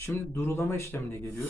Şimdi durulama işlemine geliyor.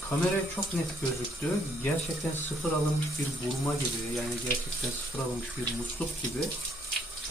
Kameraya çok net gözüktü. Gerçekten sıfır alınmış bir burma gibi yani gerçekten sıfır alınmış bir musluk gibi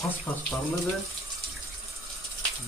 pas pas parladı.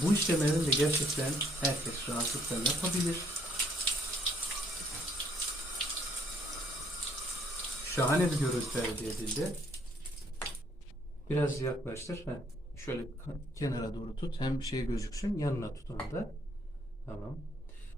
Bu işlemlerin de gerçekten herkes rahatlıkla yapabilir. Şahane bir görüntü elde edildi. Biraz yaklaştır. Heh. Şöyle kenara doğru tut. Hem şey gözüksün. Yanına tut onu da. Tamam.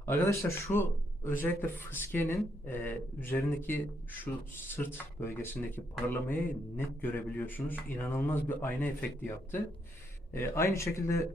Arkadaşlar şu özellikle fıskenin e, üzerindeki şu sırt bölgesindeki parlamayı net görebiliyorsunuz. İnanılmaz bir ayna efekti yaptı. E, aynı şekilde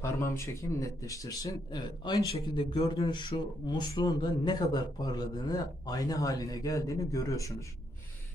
parmağımı çekeyim netleştirsin. Evet, aynı şekilde gördüğünüz şu musluğun da ne kadar parladığını, ayna haline geldiğini görüyorsunuz.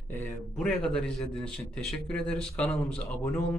E, buraya kadar izlediğiniz için teşekkür ederiz. Kanalımıza abone olmayı